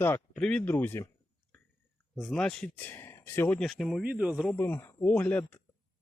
Так, привіт, друзі. Значить, в сьогоднішньому відео зробимо огляд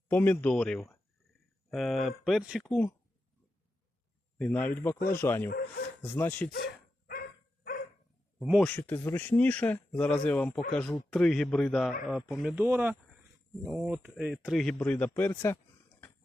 помідорів, е, перчику і навіть баклажанів. Значить, вмощуйте зручніше. Зараз я вам покажу три гібрида е, помідора, от, е, три гібрида перця.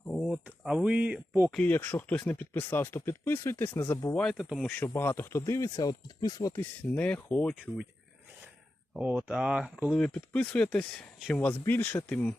От, а ви, поки, якщо хтось не підписався, то підписуйтесь, не забувайте, тому що багато хто дивиться, а от підписуватись не хочуть. От, а коли ви підписуєтесь, чим вас більше, тим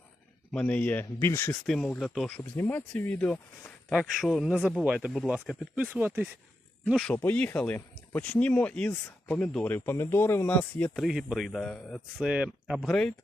в мене є більший стимул для того, щоб знімати ці відео. Так що не забувайте, будь ласка, підписуватись. Ну що, поїхали. Почнімо із помідорів. Помідори в нас є три гібрида: це Upgrade,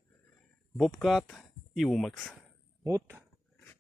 Bobcat і Umex. От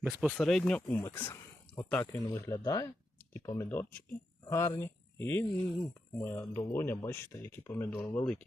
безпосередньо Умекс. Отак він виглядає. Ті помідорчики гарні. І ну, моя долоня, бачите, які помідори великі,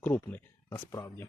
крупний насправді.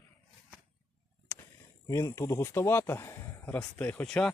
Він тут густовато росте, хоча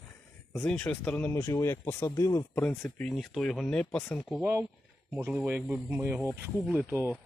з іншої сторони ми ж його як посадили, в принципі, ніхто його не пасинкував. Можливо, якби ми його обскубли, то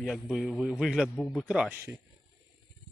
якби вигляд був би кращий.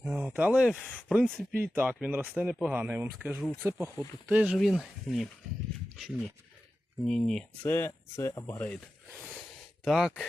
От, але в принципі і так, він росте непогано, я вам скажу. Це походу теж він. Ні. Чи ні? Ні, ні. Це, це апгрейд. Так,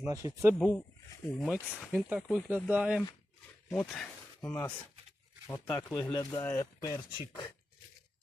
значить, це був Умекс. Він так виглядає. От у нас отак виглядає перчик.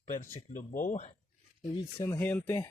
Перчик любов від Сінгенти.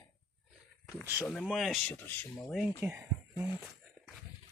Тут що немає, ще тут ще маленькі. От.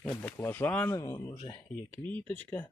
От баклажани, вон вже є квіточка.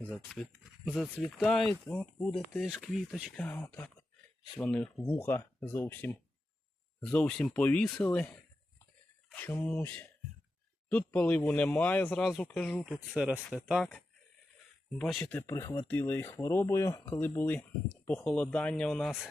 Зацвіт... Зацвітають, от буде теж квіточка. Отак. от. Вони вуха зовсім зовсім повісили чомусь. Тут поливу немає, зразу кажу, тут все росте так. Бачите, прихватили їх хворобою, коли були похолодання у нас.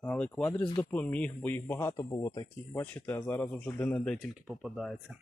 Але квадріс допоміг, бо їх багато було таких, бачите, а зараз вже де-не-де тільки попадається.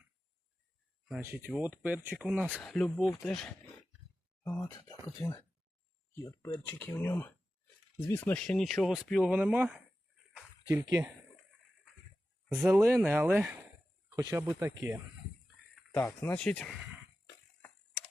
Значить, от перчик у нас, любов теж. От так от він. І от перчики в ньому. Звісно, ще нічого спілого нема. Тільки зелене, але хоча б таке. Так, значить,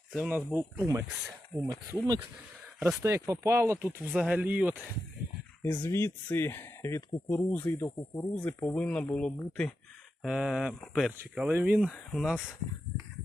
це у нас був Умекс. Умекс. Умекс росте як попало. Тут взагалі от звідси від кукурузи до кукурузи повинно було бути е, перчик. Але він у нас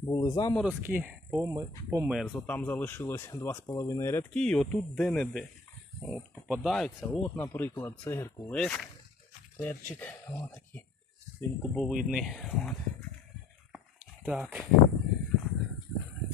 були заморозки, поме- померз. Там залишилось 2,5 рядки і отут де-не-де. От попадаються. От, наприклад, це Геркулес. Перчик. Ось такий. Він кубовидний. От. Так.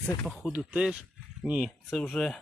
Це, походу, теж. Ні, це вже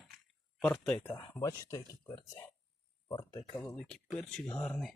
партека. Бачите, які перці? Партека, великий перчик гарний.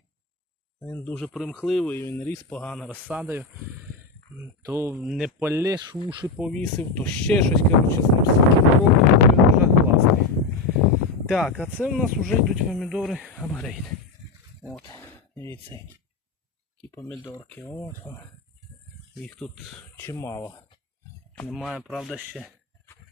Він дуже примхливий, він ріс погано розсадою. То не полєш уші повісив, то ще щось, коротше, з ним пробував, він вже класний. Так, а це в нас вже йдуть помідори апгрейд. От, дивіться, які помідорки. От. Їх тут чимало. Немає, правда, ще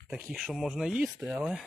таких, що можна їсти, але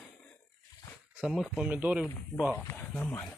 самих помідорів багато. Нормально.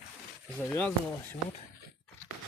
Зав'язувалось, от.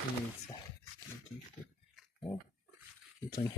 Дивіться, скільки їх тут. Они.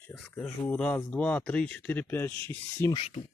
Сейчас скажу. Раз, два, три, чотири, п'ять, шість, сім штук.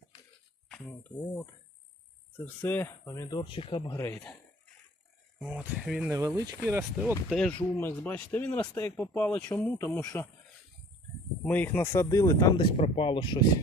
От, от. Це все помідорчик апгрейд. От, він невеличкий росте, от теж умекс. Бачите, він росте як попало. Чому? Тому що ми їх насадили, там десь пропало щось.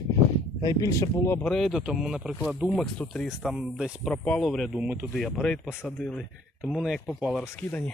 Найбільше було апгрейду, тому, наприклад, Думекс тут ріс, там десь пропало в ряду, ми туди апгрейд посадили. Тому не як попало розкидані.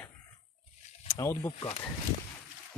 А от бобкат.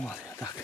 От так.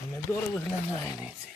Помідори виглядають, дивіться.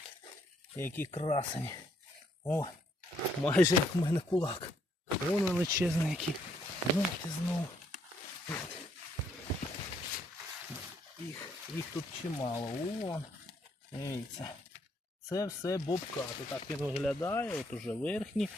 Які красені. О, майже як в мене кулак. Вон величезний який. Ну ти знову. Їх, їх тут чимало. Вон. Дивіться. Це все бобкат. Так він виглядає. От уже верхні,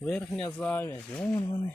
верхня зав'язь. Вон вони.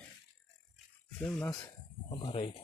Це в нас апгрейд.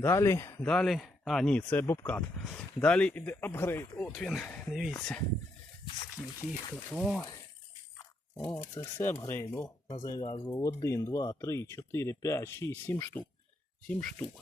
Далі, далі. А, ні, це бобкат. Далі йде апгрейд. От він. Дивіться. Скільки їх тут. О, о це все апгрейд. О, зав'язував. Один, два, три, чотири, п'ять, шість, сім штук. Сім штук.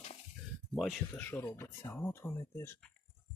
Бачите, що робиться? От вони теж.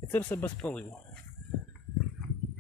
І це все без поливу.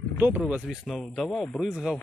Добрива, звісно, давав, бризгав.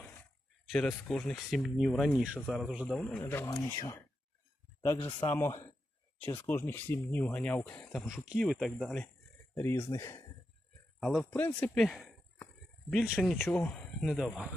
через кожних 7 днів раніше. Зараз вже давно не давав нічого. Так же само через кожних 7 днів ганяв там жуків і так далі різних. Але в принципі більше нічого не давав.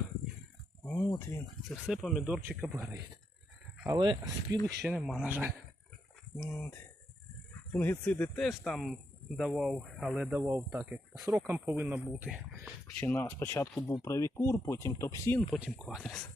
От він. Це все помідорчик апгрейд. Але спілих ще нема, на жаль. От. Фунгіциди теж там давав, але давав так, як по срокам повинно бути. Почина- Спочатку був правікур, потім топсін, потім квадрес.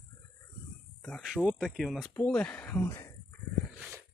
Так що от таке у нас поле. От.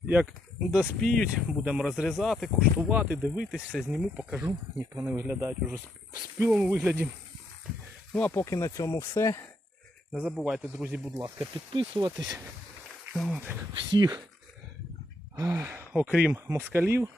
Як доспіють, будемо розрізати, куштувати, дивитись, все зніму, покажу, як вони виглядають уже в спілому вигляді. Ну а поки на цьому все. Не забувайте, друзі, будь ласка, підписуватись. От, всіх, окрім москалів.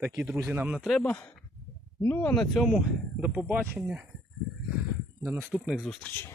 Такі друзі нам не треба. Ну а на цьому до побачення. До наступних зустрічей.